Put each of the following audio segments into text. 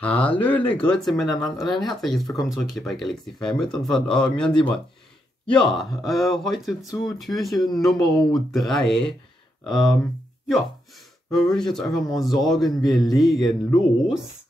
Hallöle, Grüße miteinander und ein herzliches Willkommen zurück hier bei Galaxy Family und von eurem Jan Simon. Ja, äh, heute zu Türchen Nummer 3. Ähm, ja, da würde ich jetzt einfach mal sagen, wir legen los.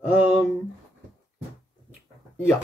Ähm, ja,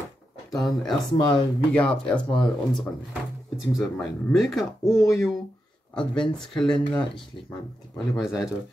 dann erstmal, wie gehabt, erstmal unseren, beziehungsweise meinen Milka Oreo Adventskalender. Ich lege mal die Balle beiseite.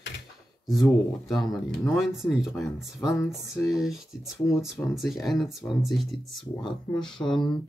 So, da haben wir die 19, die 23, die 22, 21, die 2 hatten wir schon.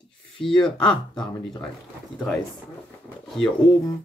Die 4, ah, da haben wir die 3. Die 3 ist hier oben.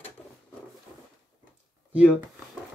Hier.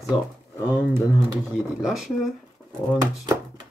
So, ähm, dann haben wir hier die Lasche. Und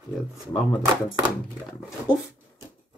jetzt machen wir das ganze Ding hier einmal auf.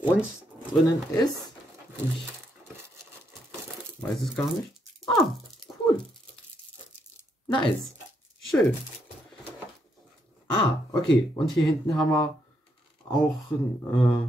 Und drinnen ist, ich weiß es gar nicht. Ah, cool. Nice. Schön. Ah, okay. Und hier hinten haben wir auch... Äh,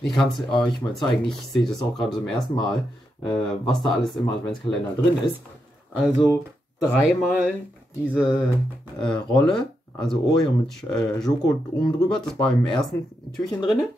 ich kann es euch mal zeigen. Ich sehe das auch gerade zum ersten Mal, äh, was da alles im Adventskalender drin ist. Also dreimal diese äh, Rolle, also Oreo mit äh, Schoko oben drüber. Das war im ersten Türchen drin.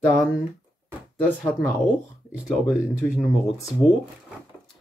Dann, das hatten wir auch. Ich glaube in Türchen Nummer 2.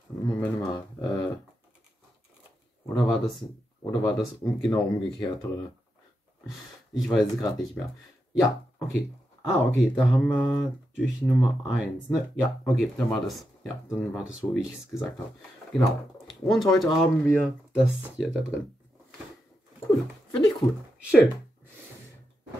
Moment mal. Oder war das, oder war das um, genau umgekehrt drin? Ich weiß es gerade nicht mehr. Ja, okay. Ah, okay, da haben wir durch Nummer 1. Ne? Ja, okay, dann war das. Ja, dann war das so, wie ich es gesagt habe. Genau. Und heute haben wir das hier da drin. Cool. Finde ich cool. Schön.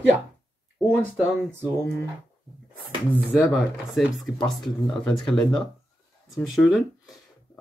Ja. Und dann zum selber selbst gebastelten Adventskalender. Zum Schönen.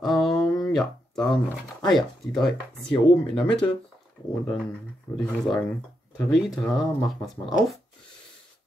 Ähm, ja, dann, ah ja, die drei ist hier oben in der Mitte. Und dann würde ich mal sagen, Taritra, machen wir es mal auf.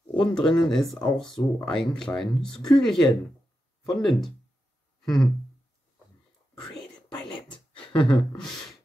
Und drinnen ist auch so ein kleines Kügelchen von Lind. Created by Lind.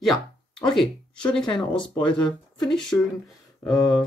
ja, okay. Schöne kleine Ausbeute. Finde ich schön. Äh,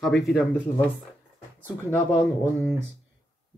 Habe ich wieder ein bisschen was zu knabbern und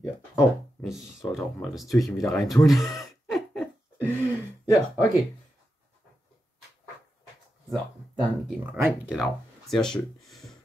ja. Oh, ich sollte auch mal das Türchen wieder reintun. Ja, okay. So, dann gehen wir rein. Genau, sehr schön.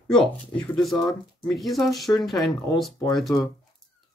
Ja, ich würde sagen, mit dieser schönen kleinen Ausbeute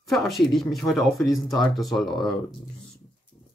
verabschiede ich mich heute auch für diesen Tag. Das soll, äh,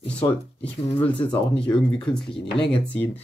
ich soll, ich will es jetzt auch nicht irgendwie künstlich in die Länge ziehen.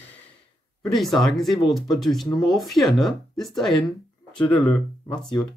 Würde ich sagen, sehen wir uns bei Türchen Nummer 4, ne? Bis dahin. Tschüss, macht's gut.